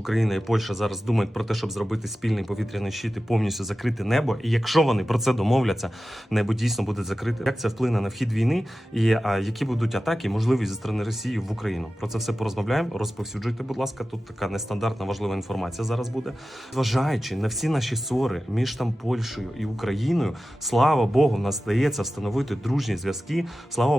Україна і Польща зараз думають про те, щоб зробити спільний повітряний щит і повністю закрити небо. І якщо вони про це домовляться, небо дійсно буде закрите. Як це вплине на вхід війни і а, які будуть атаки, можливі зі сторони Росії в Україну? Про це все порозмовляємо. Розповсюджуйте, будь ласка. Тут така нестандартна важлива інформація зараз буде. Зважаючи на всі наші ссори між там Польщею і Україною, слава Богу, нас вдається встановити дружні зв'язки. Слава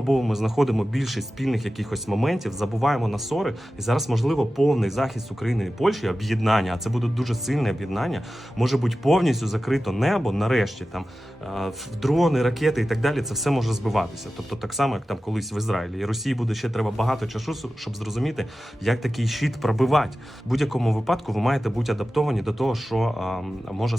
Богу, ми знаходимо більшість спільних якихось моментів, забуваємо на ссори, і зараз можливо повний захист України і Польщі, об'єднання. А це буде дуже сильне об'єднання. Може бути повністю закрито небо. Нарешті там е, в дрони, ракети і так далі. Це все може збиватися. Тобто, так само, як там колись в Ізраїлі. І Росії буде ще треба багато часу, щоб зрозуміти, як такий щит пробивати. В будь-якому випадку ви маєте бути адаптовані до того, що а, може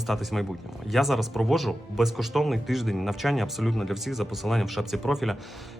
статись в майбутньому. Я зараз проводжу безкоштовний тиждень навчання абсолютно для всіх за посиланням в шапці профіля.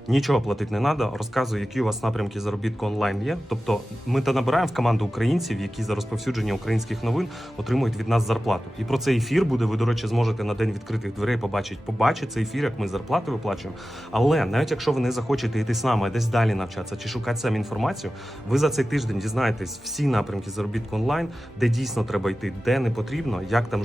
Нічого платити не треба. Розказую, які у вас напрямки заробітку онлайн є. Тобто, ми та набираємо в команду українців, які за розповсюдження українських новин отримують від нас зарплату. І про цей ефір буде. Ви, до речі, зможете на день відкритих дверей побачити. Побачити цей ефір, як ми зарплату виплачуємо. Але навіть якщо ви не захочете йти з нами, десь далі навчатися чи шукати самі інформацію, ви за цей тиждень дізнаєтесь всі напрямки заробітку онлайн, де дійсно треба йти, де не потрібно, як там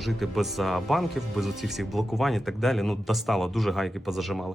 жити без банків, без оцих всіх блокувань і так далі. Ну достало, дуже гайки позажимали.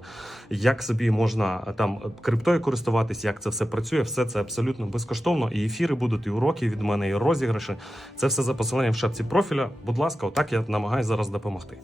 Як собі можна там криптою користуватись, як це все працює, все це абсолютно безкоштовно. І ефіри будуть, і уроки від мене, і розіграші. Це все за посиланням в шапці профіля. Будь ласка, отак я намагаюся зараз допомогти.